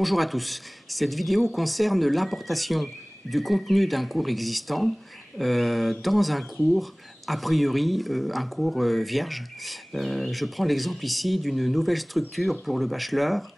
Bonjour à tous. Cette vidéo concerne l'importation du contenu d'un cours existant euh, dans un cours, a priori euh, un cours euh, vierge. je prends l'exemple ici d'une nouvelle structure pour le bachelor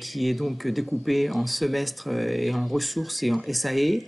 qui est donc découpée en semestre et en ressources et en SAE.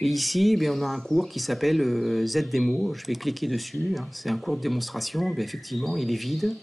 Et ici, eh on a un cours qui s'appelle ZDemo. Je vais cliquer dessus. Hein. C'est un cours de démonstration. effectivement, il est vide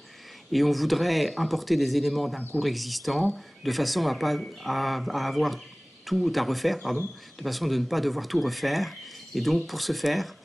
et on voudrait importer des éléments d'un cours existant de façon à, pas, à, avoir tout à refaire, pardon, de façon de ne pas devoir tout refaire. Et donc pour ce faire,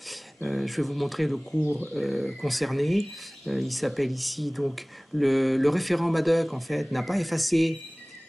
euh, je vais vous montrer le cours euh, concerné. Euh, il s'appelle ici donc le, référent Madoc en fait n'a pas effacé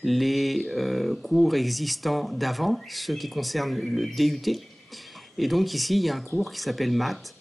les cours existants d'avant, ceux qui concernent le DUT. Et donc ici il y a un cours qui s'appelle Math.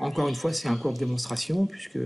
encore une fois, c'est un cours de démonstration puisque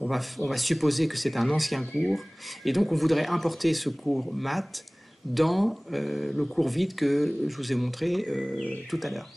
on va, supposer que c'est un ancien cours, et donc on voudrait importer ce cours maths dans euh, le cours vide que je vous ai montré euh, tout à l'heure.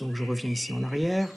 Donc je reviens ici en arrière.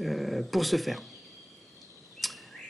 Euh, pour ce faire,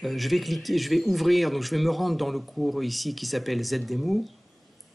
je vais cliquer, je vais ouvrir, donc je vais me rendre dans le cours ici qui s'appelle ZDemo,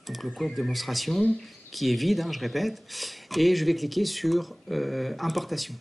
donc le cours de démonstration qui est vide, hein, je répète, et je vais cliquer sur importation.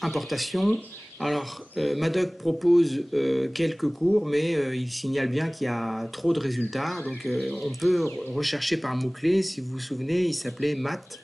Importation, alors, euh, Madoc propose euh, quelques cours, mais euh, il signale bien qu'il y a trop de résultats. Donc, on peut rechercher par mot-clé. Si vous vous souvenez, il s'appelait maths.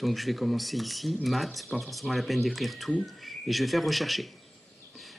Donc, je vais commencer ici, maths, pas forcément la peine d'écrire tout, et je vais faire rechercher.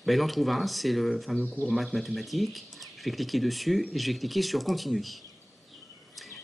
Ben, il en trouve un, c'est le fameux cours maths mathématiques. Je vais cliquer dessus et je vais cliquer sur continuer.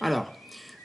Alors,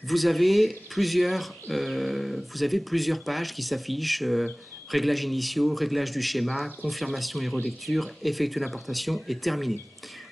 vous avez plusieurs, vous avez plusieurs pages qui s'affichent Réglages initiaux, réglage du schéma, confirmation et relecture, effectuer l'importation et terminé.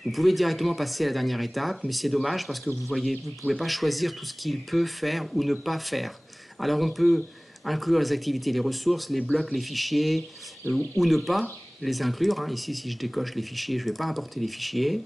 Vous pouvez directement passer à la dernière étape, mais c'est dommage parce que vous voyez, vous ne pouvez pas choisir tout ce qu'il peut faire ou ne pas faire. Alors on peut inclure les activités, les ressources, les blocs, les fichiers, euh, ou ne pas les inclure. Hein. Ici, si je décoche les fichiers, je ne vais pas importer les fichiers.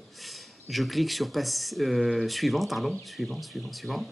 Je clique sur euh, suivant, pardon, suivant, suivant, suivant.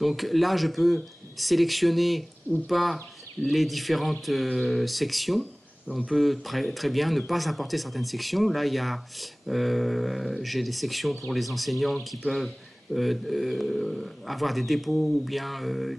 Donc là, je peux sélectionner ou pas les différentes euh, sections. On peut très, bien ne pas importer certaines sections. Là, il y a, euh, j'ai des sections pour les enseignants qui peuvent euh, avoir des dépôts ou bien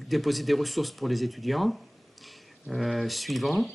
déposer des ressources pour les étudiants. suivant.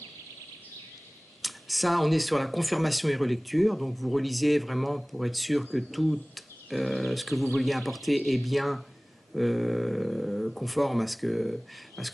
Ça, on est sur la confirmation et relecture. Donc, vous relisez vraiment pour être sûr que tout ce que vous vouliez importer est bien conforme à ce, que,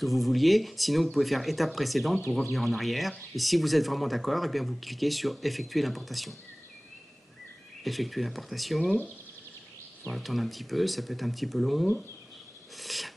vous vouliez. Sinon, vous pouvez faire étape précédente pour revenir en arrière. Et si vous êtes vraiment d'accord, eh vous cliquez sur effectuer l'importation. Effectuer l'importation. Il faut attendre un petit peu, ça peut être un petit peu long.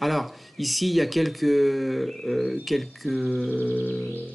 Alors, ici, il y a quelques, euh,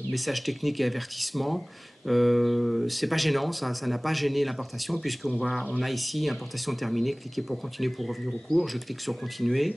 messages techniques et avertissements. Euh, c'est pas gênant, ça, n'a pas gêné l'importation puisqu'on on a ici importation terminée, cliquez pour continuer pour revenir au cours, je clique sur continuer.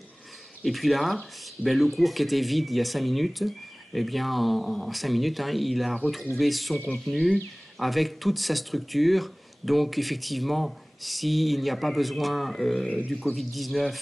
Et puis là, ben, le cours qui était vide il y a 5 minutes, eh bien, en, 5 minutes, hein, il a retrouvé son contenu avec toute sa structure. Donc effectivement, s'il n'y a pas besoin euh, du Covid-19,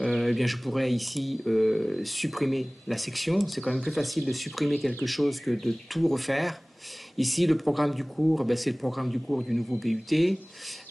euh, eh bien, je pourrais ici euh, supprimer la section. C'est quand même plus facile de supprimer quelque chose que de tout refaire. Ici, le programme du cours, ben, c'est le programme du cours du nouveau BUT.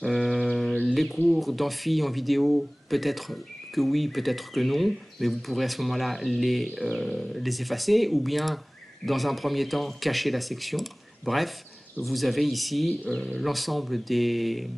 Les cours d'amphi en vidéo, peut-être que oui, peut-être que non, mais vous pourrez à ce moment-là les, euh, les effacer ou bien, dans un premier temps, cacher la section. Bref, vous avez ici euh, l'ensemble des,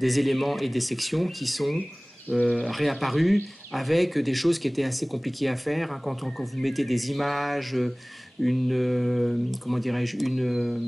éléments et des sections qui sont réapparus avec des choses qui étaient assez compliquées à faire. Hein, quand, quand, vous mettez des images, une, euh, comment dirais-je, une, euh,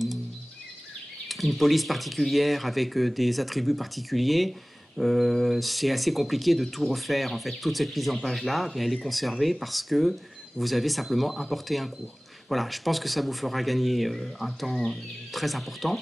police particulière avec euh, des attributs particuliers, c'est assez compliqué de tout refaire. En fait, toute cette mise en page-là, eh elle est conservée parce que vous avez simplement importé un cours. Voilà, je pense que ça vous fera gagner un temps très important.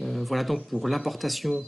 voilà donc pour l'importation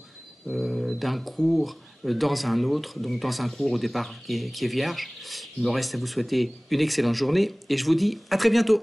d'un cours dans un autre, donc dans un cours au départ qui est vierge. Il me reste à vous souhaiter une excellente journée et je vous dis à très bientôt.